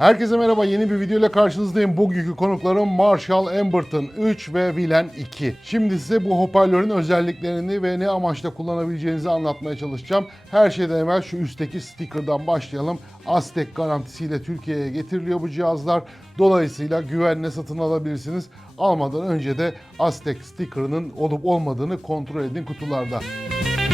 Herkese merhaba. Yeni bir video ile karşınızdayım. Bugünkü konuklarım Marshall Amberton 3 ve Vilen 2. Şimdi size bu hoparlörün özelliklerini ve ne amaçla kullanabileceğinizi anlatmaya çalışacağım. Her şeyden evvel şu üstteki sticker'dan başlayalım. Aztek garantisiyle Türkiye'ye getiriliyor bu cihazlar. Dolayısıyla güvenle satın alabilirsiniz. Almadan önce de Aztek sticker'ının olup olmadığını kontrol edin kutularda.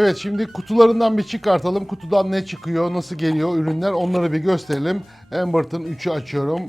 Evet şimdi kutularından bir çıkartalım. Kutudan ne çıkıyor, nasıl geliyor ürünler onları bir gösterelim. Amberton 3'ü açıyorum.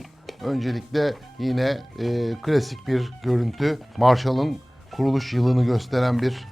Öncelikle yine e, klasik bir görüntü. Marshall'ın kuruluş yılını gösteren bir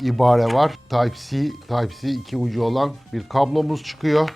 ibare var. Type-C, Type-C iki ucu olan bir kablomuz çıkıyor.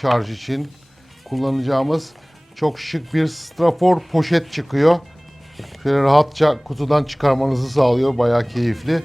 Şarj için kullanacağımız çok şık bir strafor poşet çıkıyor. Şöyle rahatça kutudan çıkarmanızı sağlıyor. Bayağı keyifli.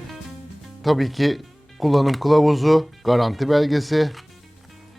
Tabii ki kullanım kılavuzu, garanti belgesi.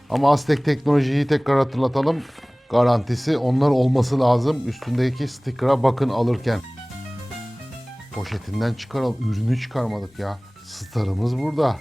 Ama Aztek teknolojiyi tekrar hatırlatalım. Garantisi onlar olması lazım. Üstündeki sticker'a bakın alırken. Poşetinden çıkaralım. Ürünü çıkarmadık ya. Starımız burada.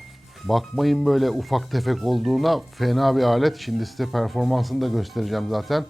Bakmayın böyle ufak tefek olduğuna fena bir alet. Şimdi size performansını da göstereceğim zaten.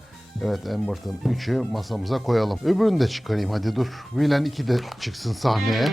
Evet Amberton 3'ü masamıza koyalım. Öbürünü de çıkarayım hadi dur. Vilen 2 de çıksın sahneye.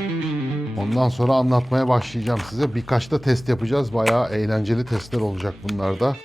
Ondan sonra anlatmaya başlayacağım size. Birkaç da test yapacağız. Bayağı eğlenceli testler olacak bunlarda.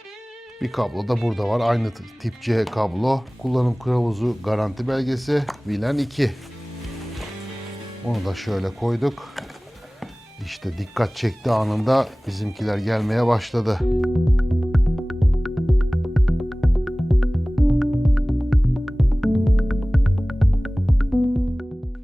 Bir kablo da burada var. Aynı tip C kablo. Kullanım kılavuzu garanti belgesi. Vilen 2. Onu da şöyle koyduk. İşte dikkat çekti anında bizimkiler gelmeye başladı.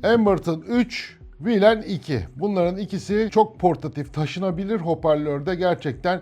Amberton 3, Vilen 2. Bunların ikisi çok portatif, taşınabilir hoparlörde gerçekten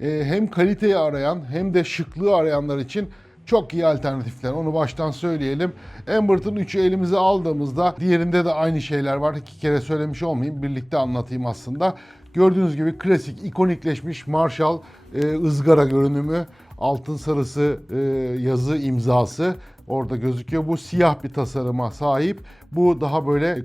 e, hem kaliteyi arayan hem de şıklığı arayanlar için çok iyi alternatifler. Onu baştan söyleyelim. Amberton 3'ü elimize aldığımızda diğerinde de aynı şeyler var. İki kere söylemiş olmayayım. Birlikte anlatayım aslında. Gördüğünüz gibi klasik, ikonikleşmiş Marshall e, ızgara görünümü, altın sarısı e, yazı imzası orada gözüküyor. Bu siyah bir tasarıma sahip. Bu daha böyle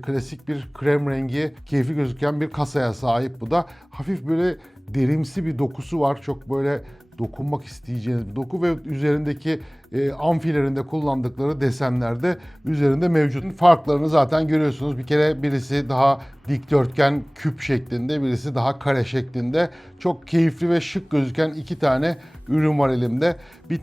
klasik bir krem rengi, keyifli gözüken bir kasaya sahip bu da. Hafif böyle derimsi bir dokusu var. Çok böyle dokunmak isteyeceğiniz bir doku ve üzerindeki e, amfilerinde kullandıkları desenlerde üzerinde mevcut. Farklarını zaten görüyorsunuz. Bir kere birisi daha dikdörtgen küp şeklinde, birisi daha kare şeklinde. Çok keyifli ve şık gözüken iki tane ürün var elimde. Bir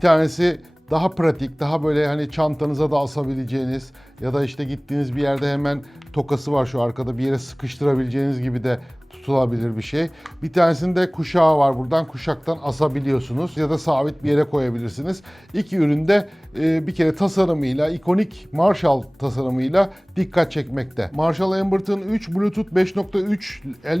tanesi daha pratik, daha böyle hani çantanıza da asabileceğiniz ya da işte gittiğiniz bir yerde hemen tokası var şu arkada bir yere sıkıştırabileceğiniz gibi de tutulabilir bir şey. Bir tanesinde kuşağı var buradan kuşaktan asabiliyorsunuz ya da sabit bir yere koyabilirsiniz. İki üründe bir kere tasarımıyla, ikonik Marshall tasarımıyla dikkat çekmekte. Marshall Amberton 3 Bluetooth 5.3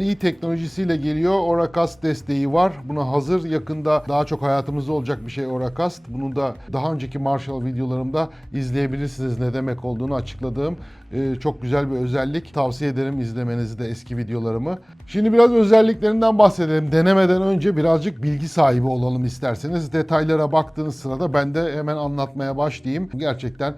LE teknolojisiyle geliyor. Oracast desteği var. Buna hazır. Yakında daha çok hayatımızda olacak bir şey Oracast. Bunu da daha önceki Marshall videolarımda izleyebilirsiniz ne demek olduğunu açıkladığım e, çok güzel bir özellik. Tavsiye ederim izlemenizi de eski videolarımı. Şimdi biraz özelliklerinden bahsedelim. Denemeden önce birazcık bilgi sahibi olalım isterseniz. Detaylara baktığınız sırada ben de hemen anlatmaya başlayayım. Gerçekten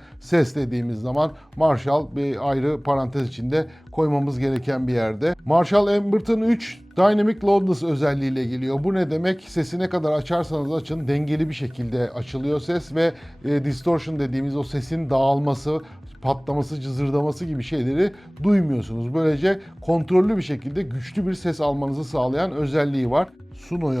ses dediğimiz zaman Marshall bir ayrı parantez içinde koymamız gereken bir yerde. Marshall Amberton 3 Dynamic Loudness özelliğiyle geliyor. Bu ne demek? Sesi ne kadar açarsanız açın dengeli bir şekilde açılıyor ses ve e, distortion dediğimiz o sesin dağılması, patlaması, cızırdaması gibi şeyleri duymuyorsunuz. Böylece kontrollü bir şekilde güçlü bir ses almanızı sağlayan özelliği var. Suno'yu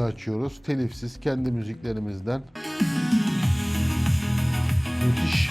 açıyoruz. Telifsiz kendi müziklerimizden. Müthiş.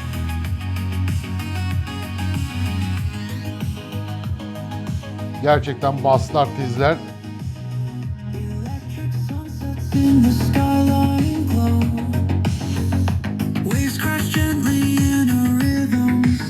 Gerçekten baslar, tizler.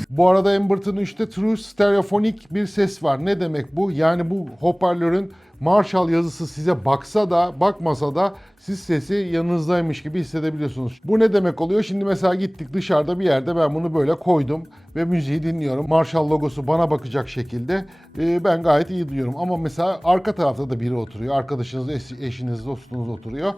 Bu arada Amberton 3'te True Stereophonic bir ses var. Ne demek bu? Yani bu hoparlörün Marshall yazısı size baksa da bakmasa da siz sesi yanınızdaymış gibi hissedebiliyorsunuz. Bu ne demek oluyor? Şimdi mesela gittik dışarıda bir yerde ben bunu böyle koydum ve müziği dinliyorum. Marshall logosu bana bakacak şekilde e, ben gayet iyi duyuyorum. Ama mesela arka tarafta da biri oturuyor. Arkadaşınız, eş- eşiniz, dostunuz oturuyor.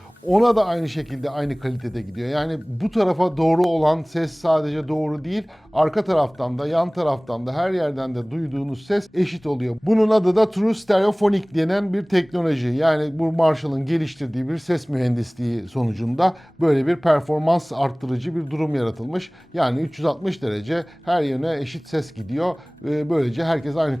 Ona da aynı şekilde aynı kalitede gidiyor. Yani bu tarafa doğru olan ses sadece doğru değil, arka taraftan da yan taraftan da her yerden de duyduğunuz ses eşit oluyor. Bunun adı da True Stereophonic denen bir teknoloji. Yani bu Marshall'ın geliştirdiği bir ses mühendisliği sonucunda böyle bir performans arttırıcı bir durum yaratılmış. Yani 360 derece her yöne eşit ses gidiyor. Böylece herkes aynı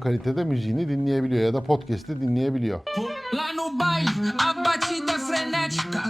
kalitede müziğini dinleyebiliyor ya da podcast'i dinleyebiliyor. Lá no baile, a batida frenética.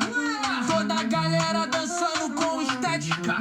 Toda a galera dançando com estética.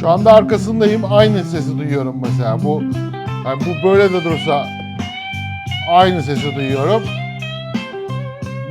Şu anda arkasındayım. Aynı sesi duyuyorum mesela. Bu yani bu böyle de dursa aynı sesi duyuyorum.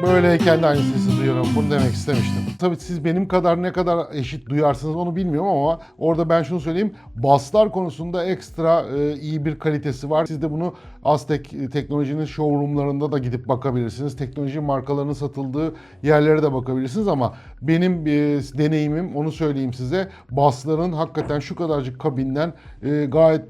Böyleyken de aynı sesi duyuyorum. Bunu demek istemiştim. Tabii siz benim kadar ne kadar eşit duyarsınız onu bilmiyorum ama orada ben şunu söyleyeyim. Baslar konusunda ekstra e, iyi bir kalitesi var. Siz de bunu Aztek teknolojinin showroomlarında da gidip bakabilirsiniz. Teknoloji markalarının satıldığı yerlere de bakabilirsiniz ama benim e, deneyimim onu söyleyeyim size. Basların hakikaten şu kadarcık kabinden e, gayet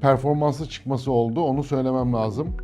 performanslı çıkması oldu. Onu söylemem lazım.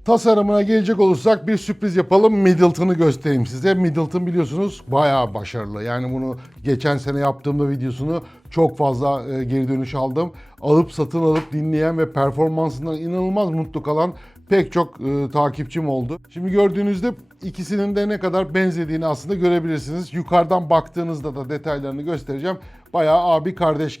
Tasarımına gelecek olursak bir sürpriz yapalım. Middleton'ı göstereyim size. Middleton biliyorsunuz bayağı başarılı. Yani bunu geçen sene yaptığımda videosunu çok fazla e, geri dönüş aldım. Alıp satın alıp dinleyen ve performansından inanılmaz mutlu kalan pek çok e, takipçim oldu. Şimdi gördüğünüzde ikisinin de ne kadar benzediğini aslında görebilirsiniz. Yukarıdan baktığınızda da detaylarını göstereceğim. Bayağı abi kardeş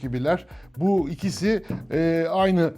gibiler. Bu ikisi e, aynı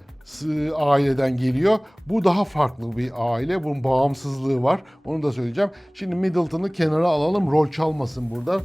aileden geliyor. Bu daha farklı bir aile. Bunun bağımsızlığı var. Onu da söyleyeceğim. Şimdi Middleton'ı kenara alalım. Rol çalmasın burada.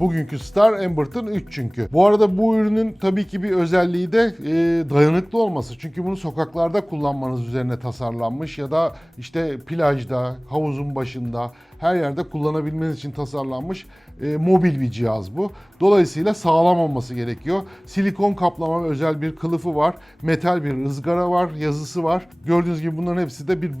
Bugünkü star Emberton 3 çünkü. Bu arada bu ürünün tabii ki bir özelliği de e, dayanıklı olması. Çünkü bunu sokaklarda kullanmanız üzerine tasarlanmış ya da işte plajda, havuzun başında her yerde kullanabilmeniz için tasarlanmış e, mobil bir cihaz bu. Dolayısıyla sağlam olması gerekiyor. Silikon kaplama özel bir kılıfı var. Metal bir ızgara var, yazısı var. Gördüğünüz gibi bunların hepsi de bir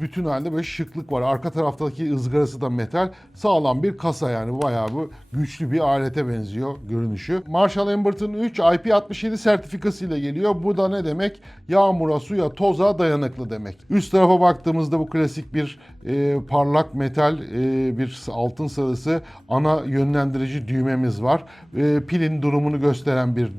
bütün halinde böyle şıklık var. Arka taraftaki ızgarası da metal. Sağlam bir kasa yani bayağı bu güçlü bir alete benziyor görünüşü. Marshall Emberton 3 IP67 sertifikası ile geliyor. Bu da ne demek? Yağmura, suya, toza dayanıklı demek. Üst tarafa baktığımızda bu klasik bir e, parlak metal e, bir altın sarısı ana yönlendirici düğmemiz var. E, pilin durumunu gösteren bir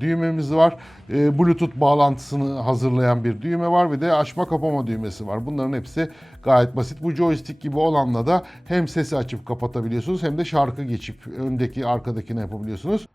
düğmemiz var. E, Bluetooth bağlantısını hazırlayan bir düğme var ve de açma kapama düğmesi var. Bunların hepsi gayet basit. Bu joystick gibi olanla da hem sesi açıp kapatabiliyorsunuz hem de şarkı geçip öndeki arkadakine yapabiliyorsunuz.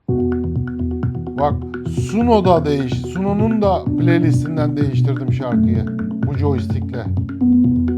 Bak Suno'da değiş, Suno'nun da playlistinden değiştirdim şarkıyı bu joystickle.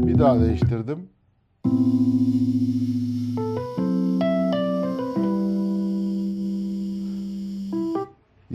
Bir daha değiştirdim.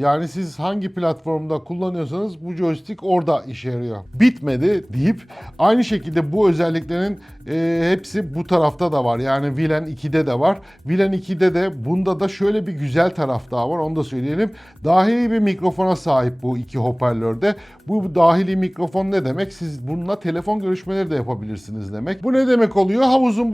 Yani siz hangi platformda kullanıyorsanız bu joystick orada işe yarıyor. Bitmedi deyip aynı şekilde bu özelliklerin e, hepsi bu tarafta da var. Yani Vilen 2'de de var. Vilen 2'de de bunda da şöyle bir güzel taraf daha var. Onu da söyleyelim. Dahili bir mikrofona sahip bu iki hoparlörde. Bu dahili mikrofon ne demek? Siz bununla telefon görüşmeleri de yapabilirsiniz demek. Bu ne demek oluyor? Havuzun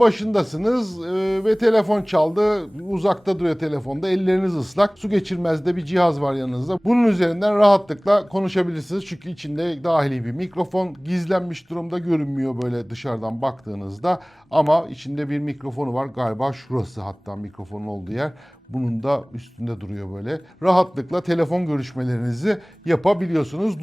başındasınız e, ve telefon çaldı. Uzakta duruyor telefonda. Elleriniz ıslak. Su geçirmez de bir cihaz var yanınızda. Bunun üzerinden rahatlıkla konuşabilirsiniz. Çünkü içinde dahili bir mikrofon gizlenmiş durumda görünmüyor böyle dışarıdan baktığınızda. Ama içinde bir mikrofonu var. Galiba şurası hatta mikrofonun olduğu yer. Bunun da üstünde duruyor böyle. Rahatlıkla telefon görüşmelerinizi yapabiliyorsunuz.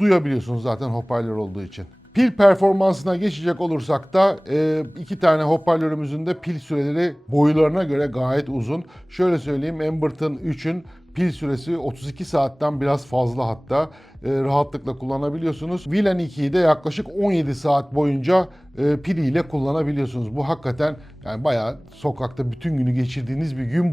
Duyabiliyorsunuz zaten hoparlör olduğu için. Pil performansına geçecek olursak da e, iki tane hoparlörümüzün de pil süreleri boylarına göre gayet uzun. Şöyle söyleyeyim Emberton 3'ün pil süresi 32 saatten biraz fazla hatta e, rahatlıkla kullanabiliyorsunuz. Vilen 2'yi de yaklaşık 17 saat boyunca e, piliyle kullanabiliyorsunuz. Bu hakikaten yani bayağı sokakta bütün günü geçirdiğiniz bir gün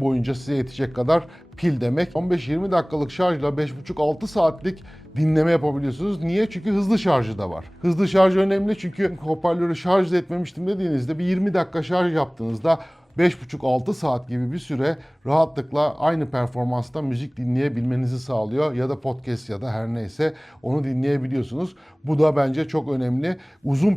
boyunca size yetecek kadar pil demek. 15-20 dakikalık şarjla 5,5-6 saatlik dinleme yapabiliyorsunuz. Niye? Çünkü hızlı şarjı da var. Hızlı şarj önemli çünkü hoparlörü şarj etmemiştim dediğinizde bir 20 dakika şarj yaptığınızda 5,5-6 saat gibi bir süre rahatlıkla aynı performansta müzik dinleyebilmenizi sağlıyor. Ya da podcast ya da her neyse onu dinleyebiliyorsunuz. Bu da bence çok önemli. Uzun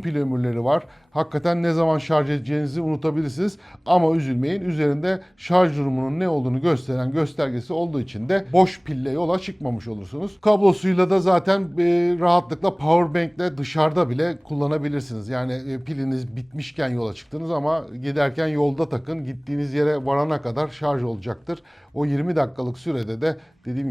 pil ömürleri var. Hakikaten ne zaman şarj edeceğinizi unutabilirsiniz. Ama üzülmeyin. Üzerinde şarj durumunun ne olduğunu gösteren göstergesi olduğu için de boş pille yola çıkmamış olursunuz. Kablosuyla da zaten e, rahatlıkla powerbank'le dışarıda bile kullanabilirsiniz. Yani e, piliniz bitmişken yola çıktınız ama giderken yolda takın. Gittiğiniz yere varana kadar şarj olacaktır. O 20 dakikalık sürede de dediğim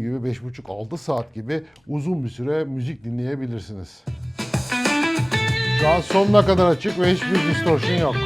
gibi 5,5-6 saat gibi uzun bir süre müzik dinleyebilirsiniz. An sonuna kadar açık ve hiçbir distortion yok.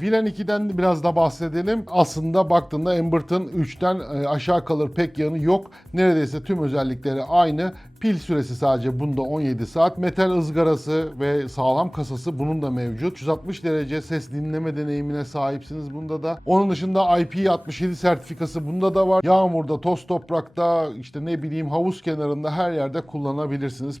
Villain 2'den biraz da bahsedelim. Aslında baktığında Emberton 3'ten e, aşağı kalır pek yanı yok. Neredeyse tüm özellikleri aynı. Pil süresi sadece bunda 17 saat. Metal ızgarası ve sağlam kasası bunun da mevcut. 360 derece ses dinleme deneyimine sahipsiniz bunda da. Onun dışında IP67 sertifikası bunda da var. Yağmurda, toz toprakta, işte ne bileyim havuz kenarında her yerde kullanabilirsiniz.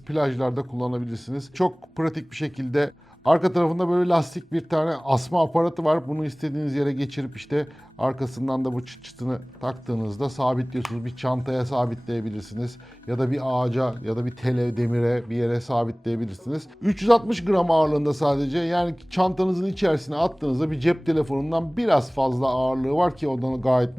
Plajlarda kullanabilirsiniz. Çok pratik bir şekilde Arka tarafında böyle lastik bir tane asma aparatı var. Bunu istediğiniz yere geçirip işte arkasından da bu çıt çıtını taktığınızda sabitliyorsunuz. Bir çantaya sabitleyebilirsiniz. Ya da bir ağaca ya da bir tele demire bir yere sabitleyebilirsiniz. 360 gram ağırlığında sadece yani çantanızın içerisine attığınızda bir cep telefonundan biraz fazla ağırlığı var ki o da gayet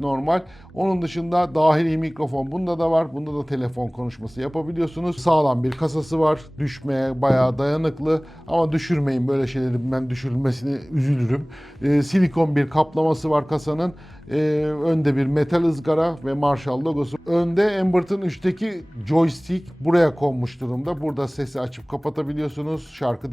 normal. Onun dışında dahili mikrofon bunda da var. Bunda da telefon konuşması yapabiliyorsunuz. Sağlam bir kasası var. Düşmeye bayağı dayanıklı ama düşürmeyin böyle şeyleri ben düşürülmesine üzülürüm. Ee, silikon bir kaplaması var kasanın. Ee, önde bir metal ızgara ve Marshall logosu. Önde Emberton 3'teki joystick buraya konmuş durumda. Burada sesi açıp kapatabiliyorsunuz. Şarkı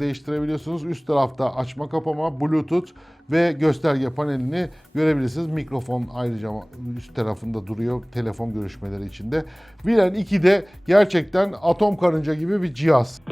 değiştirebiliyorsunuz. Üst tarafta açma kapama, bluetooth ve gösterge panelini görebilirsiniz. Mikrofon ayrıca üst tarafında duruyor telefon görüşmeleri içinde. Villain 2'de gerçekten atom karınca gibi bir cihaz.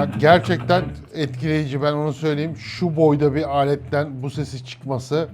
Ya gerçekten etkileyici ben onu söyleyeyim. Şu boyda bir aletten bu sesi çıkması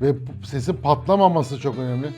ve sesin patlamaması çok önemli.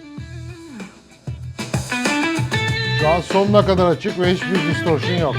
Şu an sonuna kadar açık ve hiçbir distortion yok.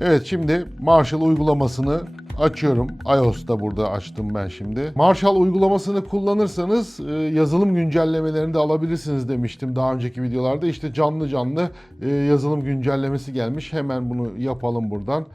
Evet şimdi Marshall uygulamasını açıyorum. iOS'ta burada açtım ben şimdi. Marshall uygulamasını kullanırsanız e, yazılım güncellemelerini de alabilirsiniz demiştim daha önceki videolarda. İşte canlı canlı e, yazılım güncellemesi gelmiş. Hemen bunu yapalım buradan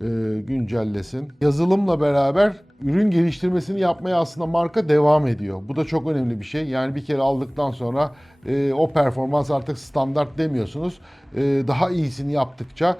e, güncellesin. Yazılımla beraber ürün geliştirmesini yapmaya aslında marka devam ediyor. Bu da çok önemli bir şey. Yani bir kere aldıktan sonra e, o performans artık standart demiyorsunuz. E, daha iyisini yaptıkça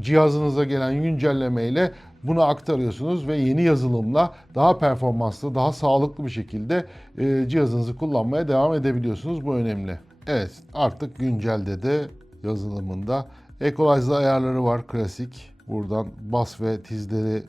cihazınıza gelen güncellemeyle bunu aktarıyorsunuz ve yeni yazılımla daha performanslı, daha sağlıklı bir şekilde e, cihazınızı kullanmaya devam edebiliyorsunuz. Bu önemli. Evet artık güncelde de yazılımında Equalizer ayarları var klasik. Buradan bas ve tizleri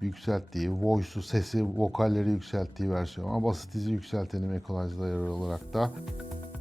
yükselttiği, voice'u, sesi, vokalleri yükselttiği versiyon. Ama bası tizi yükseltelim Equalizer ayarı olarak da.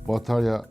Batarya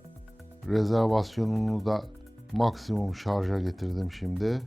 rezervasyonunu da maksimum şarja getirdim şimdi.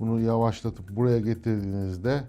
Bunu yavaşlatıp buraya getirdiğinizde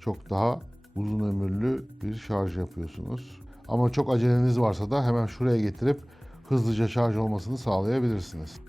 çok daha uzun ömürlü bir şarj yapıyorsunuz. Ama çok aceleniz varsa da hemen şuraya getirip hızlıca şarj olmasını sağlayabilirsiniz.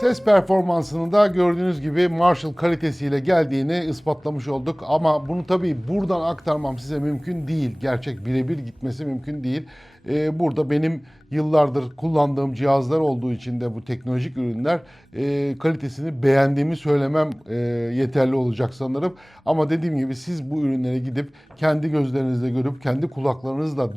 Ses performansını da gördüğünüz gibi Marshall kalitesiyle geldiğini ispatlamış olduk. Ama bunu tabii buradan aktarmam size mümkün değil. Gerçek birebir gitmesi mümkün değil. Ee, burada benim yıllardır kullandığım cihazlar olduğu için de bu teknolojik ürünler e, kalitesini beğendiğimi söylemem e, yeterli olacak sanırım. Ama dediğim gibi siz bu ürünleri gidip kendi gözlerinizle görüp kendi kulaklarınızla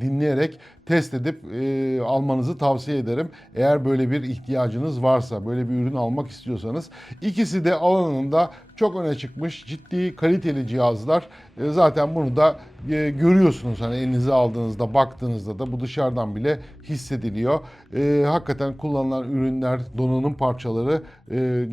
dinleyerek test edip e, almanızı tavsiye ederim. Eğer böyle bir ihtiyacınız varsa, böyle bir ürün almak istiyorsanız. ikisi de alanında çok öne çıkmış ciddi kaliteli cihazlar. E, zaten bunu da e, görüyorsunuz hani elinize aldığınızda, baktığınızda da bu dışarıdan bile hissediliyor. E, hakikaten kullanılan ürünler, donanım parçaları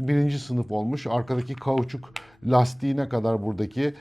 birinci sınıf olmuş. Arkadaki kauçuk lastiğine kadar buradaki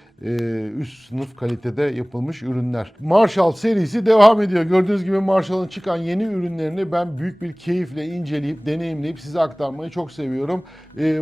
üst sınıf kalitede yapılmış ürünler. Marshall serisi devam ediyor. Gördüğünüz gibi Marshall'ın çıkan yeni ürünlerini ben büyük bir keyifle inceleyip, deneyimleyip size aktarmayı çok seviyorum.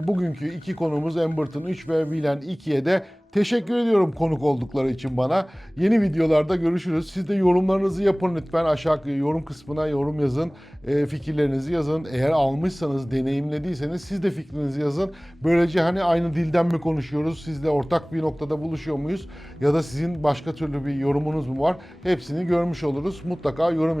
Bugünkü iki konumuz Emberton 3 ve Villain 2'ye de Teşekkür ediyorum konuk oldukları için bana. Yeni videolarda görüşürüz. Siz de yorumlarınızı yapın lütfen. Aşağı yorum kısmına yorum yazın. E, fikirlerinizi yazın. Eğer almışsanız, deneyimlediyseniz siz de fikrinizi yazın. Böylece hani aynı dilden mi konuşuyoruz? Sizle ortak bir noktada buluşuyor muyuz? Ya da sizin başka türlü bir yorumunuz mu var? Hepsini görmüş oluruz. Mutlaka yorum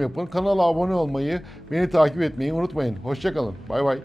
yapın. Kanala abone olmayı, beni takip etmeyi unutmayın. Hoşçakalın. Bay bay.